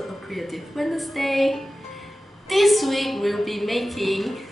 Creative Wednesday. This week we'll be making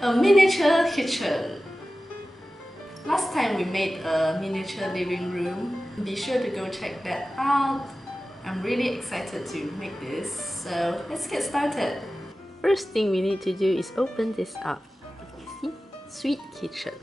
a miniature kitchen. Last time we made a miniature living room. Be sure to go check that out. I'm really excited to make this, so let's get started. First thing we need to do is open this up. See? Sweet kitchen.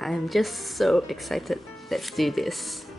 I am just so excited. Let's do this.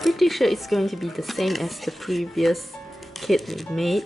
Pretty sure it's going to be the same as the previous kit we made.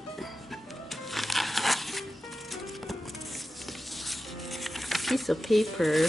Piece of paper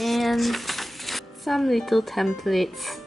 and some little templates.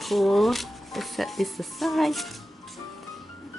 Cool. Let's set this aside.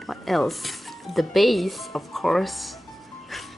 What else? The base, of course.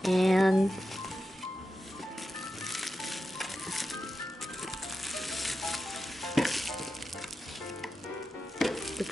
And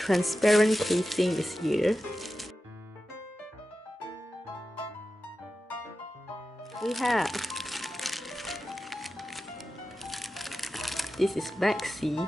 transparent casing is here. We have this is Sea.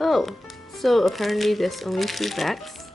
Oh, so apparently there's only two bags.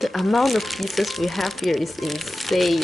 The amount of pieces we have here is insane.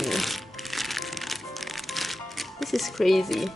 This is crazy.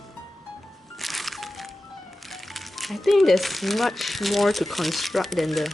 I think there's much more to construct than the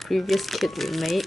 previous kit we made.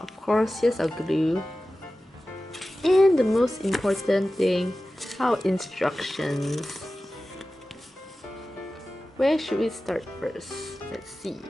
Of course, here's our glue. And the most important thing, our instructions. Where should we start first? Let's see.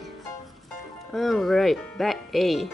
Alright, bag A.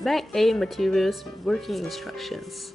Bag A materials working instructions.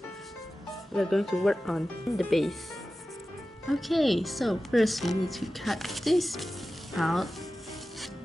We're going to work on the base. Okay, so first we need to cut this out.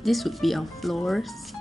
This would be our floors.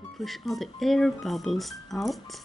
To push all the air bubbles out.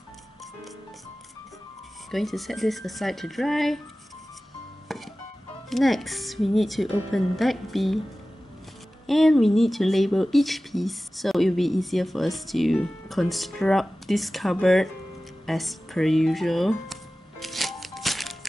Going to set this aside to dry. Next, we need to open bag B and we need to label each piece so it will be easier for us to construct this cupboard as per usual.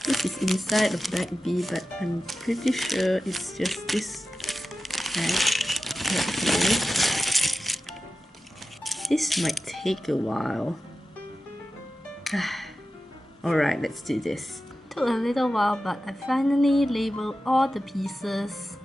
This is inside of bag B but I'm pretty sure it's just this bag. This might take a while. Alright, let's do this. Took a little while but I finally labeled all the pieces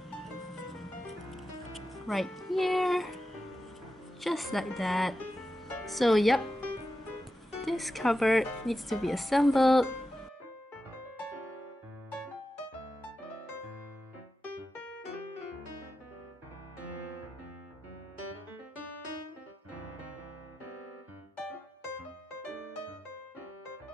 right here just like that so yep this cover needs to be assembled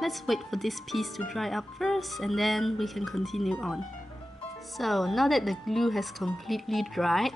Let's wait for this piece to dry up first and then we can continue on. So now that the glue has completely dried,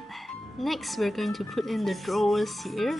next we're going to put in the drawers here.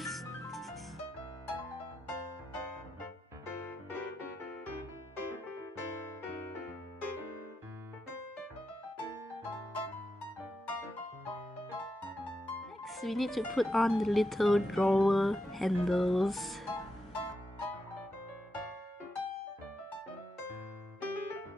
Next we need to put on the little drawer handles.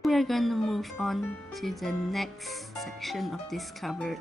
we are going to move on to the next section of this cupboard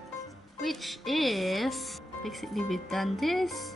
which is basically we've done this.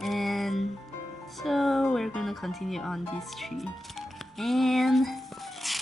And so we're to continue on these three. And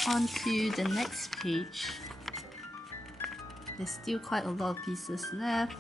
on to the next page. There's still quite a lot of pieces left.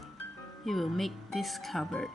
We will make this cupboard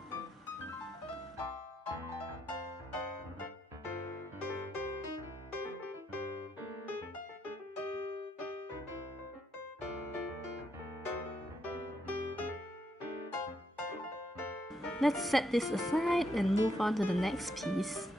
Let's set this aside and move on to the next piece.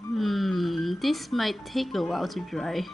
Hmm. this might take a while to dry.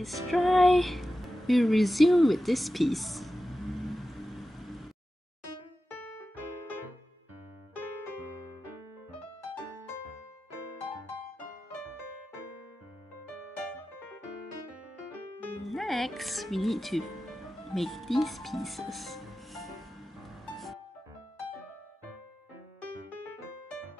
This dry. We'll resume with this piece. Next, we need to make these pieces.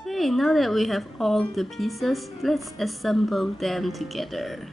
Okay, now that we have all the pieces, let's assemble them together.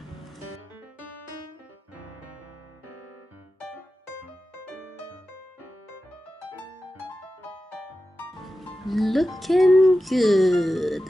Looking good.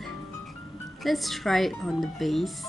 Let's try it on the base.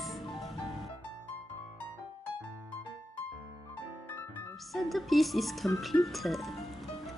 Our centerpiece is completed.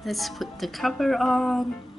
Let's put the cover on.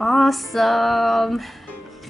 Awesome!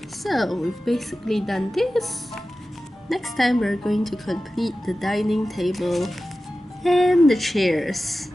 So we've basically done this. Next time we're going to complete the dining table and the chairs.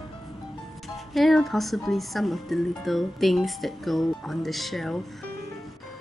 And possibly some of the little things that go on the shelf.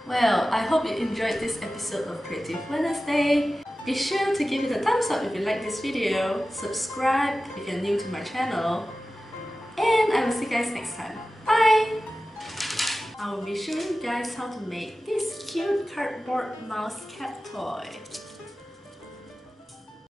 Well, I hope you enjoyed this episode of Creative Wednesday. Be sure to give it a thumbs up if you like this video, subscribe if you're new to my channel, and I will see you guys next time. Bye! I will be showing you guys how to make this cute cardboard mouse cat toy.